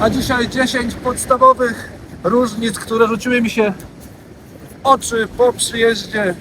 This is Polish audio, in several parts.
A dzisiaj 10 podstawowych różnic, które rzuciły mi się w oczy po przyjeździe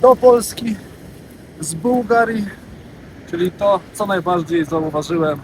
do Polski z Bułgarii, czyli to, co najbardziej zauważyłem,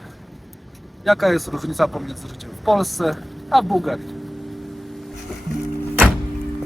jaka jest różnica pomiędzy życiem w Polsce a Bułgarii.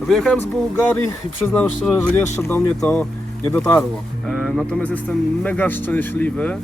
Wyjechałem z Bułgarii i przyznam szczerze, że jeszcze do mnie to nie dotarło. E, natomiast jestem mega szczęśliwy, e,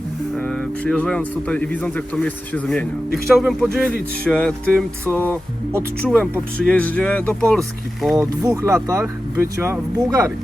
przyjeżdżając tutaj i widząc, jak to miejsce się zmienia. I chciałbym podzielić się tym, co odczułem po przyjeździe do Polski, po dwóch latach bycia w Bułgarii.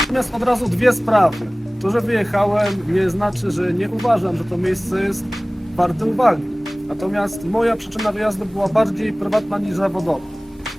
Natomiast od razu dwie sprawy. To, że wyjechałem, nie znaczy, że nie uważam, że to miejsce jest warte uwagi. Natomiast moja przyczyna wyjazdu była bardziej prywatna niż zawodowa.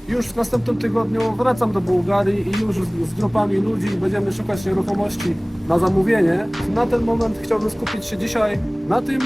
Już w następnym tygodniu wracam do Bułgarii i już z, z grupami ludzi będziemy szukać nieruchomości na zamówienie. Na ten moment chciałbym skupić się dzisiaj na tym,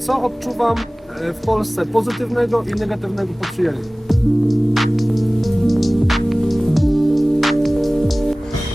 co odczuwam e, w Polsce pozytywnego i negatywnego po przyjeździe.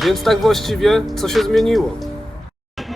Więc tak właściwie, co się zmieniło?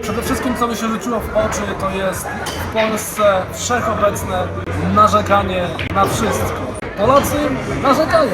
Przede wszystkim, co mi się rzuciło w oczy, to jest w Polsce wszechobecne narzekanie na wszystko. Polacy narzekają.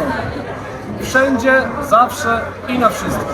Wszędzie, zawsze i na wszystko.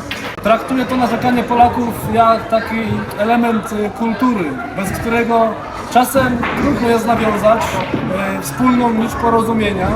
Traktuję to narzekanie Polaków jak taki element y, kultury, bez którego czasem trudno jest nawiązać e, wspólną nić porozumienia,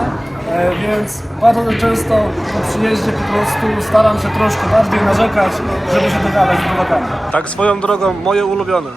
e, więc bardzo często po przyjeździe po prostu staram się troszkę bardziej narzekać, żeby się dogadać z Polakami. Tak swoją drogą, moje ulubione.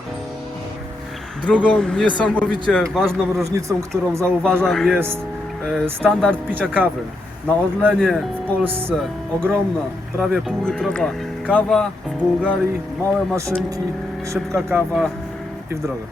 Drugą niesamowicie ważną różnicą, którą zauważam jest standard picia kawy. Na Orlenie w Polsce ogromna, prawie półlitrowa kawa, w Bułgarii małe maszynki, szybka kawa i w drogę.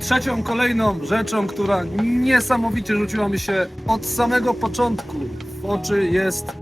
Trzecią kolejną rzeczą, która niesamowicie rzuciła mi się od samego początku w oczy jest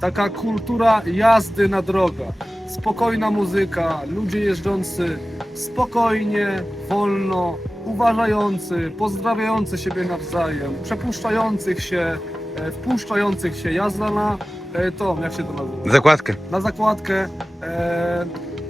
taka kultura jazdy na drogach. Spokojna muzyka, ludzie jeżdżący spokojnie, wolno, uważający, pozdrawiający siebie nawzajem, przepuszczających się, e, wpuszczających się. Jazda na e, to, jak się to nazywa? Zakładkę. na zakładkę. E,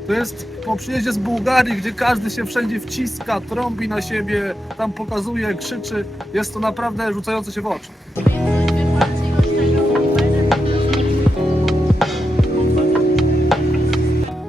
to jest po przyjeździe z Bułgarii, gdzie każdy się wszędzie wciska, trąbi na siebie, tam pokazuje, krzyczy. Jest to naprawdę rzucające się w oczy.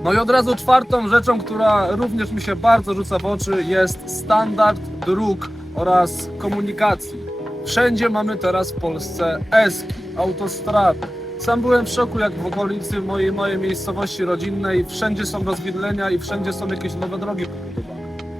No i od razu czwartą rzeczą, która również mi się bardzo rzuca w oczy, jest standard dróg oraz komunikacji. Wszędzie mamy teraz w Polsce eski, autostrady. Sam byłem w szoku, jak w okolicy mojej, mojej miejscowości rodzinnej wszędzie są rozwidlenia i wszędzie są jakieś nowe drogi.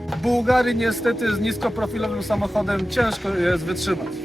W Bułgarii niestety z niskoprofilowym samochodem ciężko jest wytrzymać.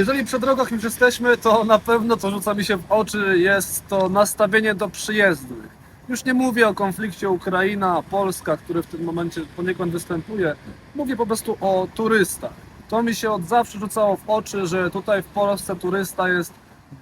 Jeżeli przy drogach już jesteśmy, to na pewno co rzuca mi się w oczy jest to nastawienie do przyjezdnych. Już nie mówię o konflikcie Ukraina-Polska, który w tym momencie poniekąd występuje. Mówię po prostu o turystach. To mi się od zawsze rzucało w oczy, że tutaj w Polsce turysta jest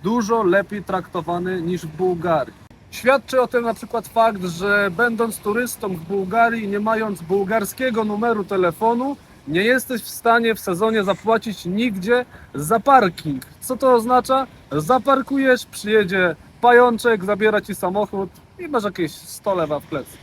dużo lepiej traktowany niż w Bułgarii. Świadczy o tym na przykład fakt, że będąc turystą w Bułgarii, nie mając bułgarskiego numeru telefonu, nie jesteś w stanie w sezonie zapłacić nigdzie za parking. Co to oznacza? Zaparkujesz, przyjedzie pajączek, zabiera ci samochód i masz jakieś 100 lewa w plecy.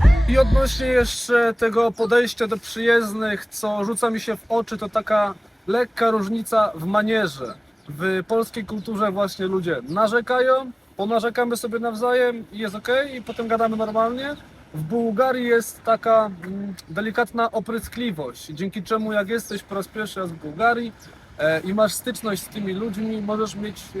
I odnośnie jeszcze tego podejścia do przyjezdnych, co rzuca mi się w oczy, to taka lekka różnica w manierze. W polskiej kulturze właśnie ludzie narzekają, ponarzekamy sobie nawzajem i jest ok, i potem gadamy normalnie. W Bułgarii jest taka mm, delikatna opryskliwość, dzięki czemu jak jesteś po raz pierwszy raz w Bułgarii e, i masz styczność z tymi ludźmi, możesz mieć e,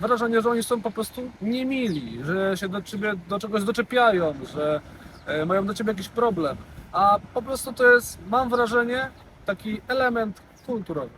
wrażenie, że oni są po prostu niemili, że się do ciebie do czegoś doczepiają, że e, mają do ciebie jakiś problem. A po prostu to jest, mam wrażenie, taki element kulturowy.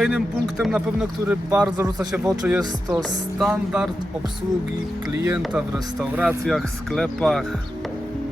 Kolejnym punktem na pewno, który bardzo rzuca się w oczy jest to standard obsługi klienta w restauracjach, sklepach,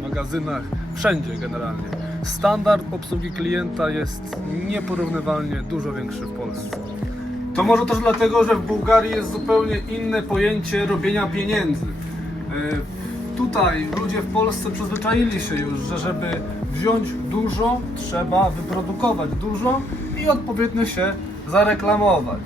magazynach, wszędzie generalnie. Standard obsługi klienta jest nieporównywalnie dużo większy w Polsce. To może też dlatego, że w Bułgarii jest zupełnie inne pojęcie robienia pieniędzy. E, Tutaj ludzie w Polsce przyzwyczaili się już, że żeby wziąć dużo, trzeba wyprodukować dużo i odpowiednio się zareklamować.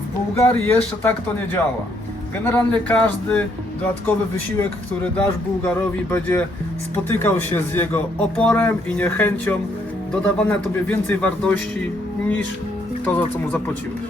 W Bułgarii jeszcze tak to nie działa. Generalnie każdy dodatkowy wysiłek, który dasz Bułgarowi, będzie spotykał się z jego oporem i niechęcią dodawania tobie więcej wartości niż to, za co mu zapłaciłeś.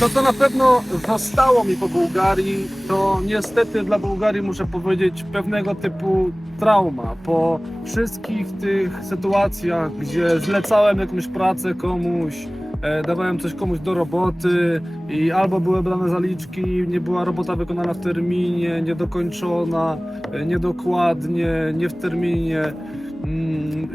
To, co na pewno zostało mi po Bułgarii, to niestety dla Bułgarii muszę powiedzieć pewnego typu trauma. Po wszystkich tych sytuacjach, gdzie zlecałem jakąś pracę komuś, e, dawałem coś komuś do roboty i albo były brane zaliczki, nie była robota wykonana w terminie, niedokończona, e, niedokładnie, nie w terminie.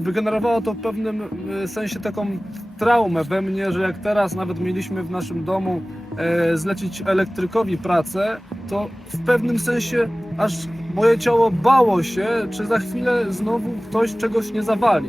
Wygenerowało to w pewnym e, sensie taką traumę we mnie, że jak teraz nawet mieliśmy w naszym domu e, zlecić elektrykowi pracę, to w pewnym sensie aż moje ciało bało się, czy za chwilę znowu ktoś czegoś nie zawali.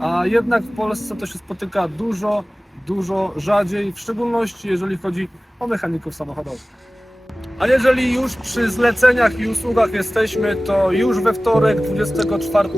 A jednak w Polsce to się spotyka dużo, dużo rzadziej, w szczególności jeżeli chodzi o mechaników samochodowych. A jeżeli już przy zleceniach i usługach jesteśmy, to już we wtorek 24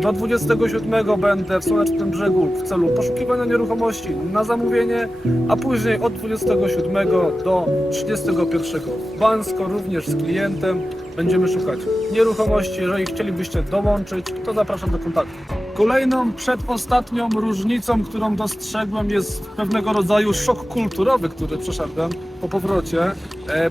do 27 będę w Słonecznym Brzegu w celu poszukiwania nieruchomości na zamówienie, a później od 27 do 31 w Bansko również z klientem będziemy szukać nieruchomości. Jeżeli chcielibyście dołączyć, to zapraszam do kontaktu. Kolejną, przedostatnią różnicą, którą dostrzegłem jest pewnego rodzaju szok kulturowy, który przeszedłem po powrocie. E,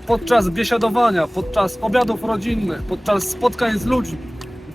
Podczas biesiadowania, podczas obiadów rodzinnych, podczas spotkań z ludźmi,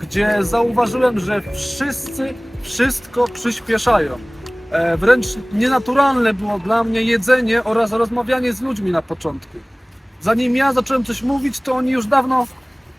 gdzie zauważyłem, że wszyscy wszystko przyspieszają. E, Wręcz nienaturalne było dla mnie jedzenie oraz rozmawianie z ludźmi na początku. Zanim ja zacząłem coś mówić, to oni już dawno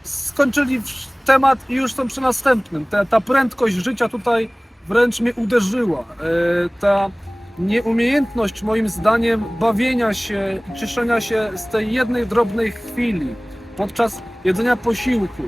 skończyli temat i już są przy następnym. Ta, ta prędkość życia tutaj wręcz mnie uderzyła. E, ta nieumiejętność, moim zdaniem, bawienia się i cieszenia się z tej jednej drobnej chwili podczas jedzenia posiłku.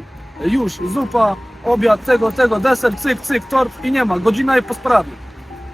Już zupa, obiad, tego, tego, deser, cyk, cyk, tort i nie ma. Godzina i po sprawie.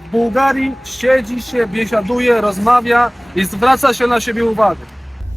W Bułgarii siedzi się, biesiaduje, rozmawia i zwraca się na siebie uwagę.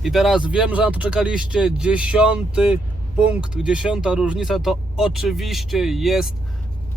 I teraz wiem, że na to czekaliście. Dziesiąty punkt, dziesiąta różnica to oczywiście jest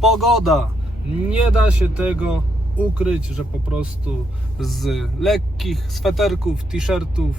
pogoda. Nie da się tego ukryć, że po prostu z lekkich sweterków, t-shirtów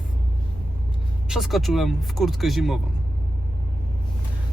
przeskoczyłem w kurtkę zimową.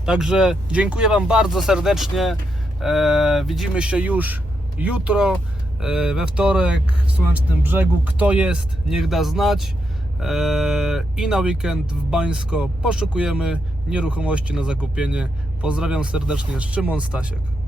Także dziękuję Wam bardzo serdecznie. E, widzimy się już jutro, e, we wtorek w Słonecznym Brzegu. Kto jest, niech da znać. E, I na weekend w Bańsko poszukujemy nieruchomości na zakupienie. Pozdrawiam serdecznie, Szymon Stasiek.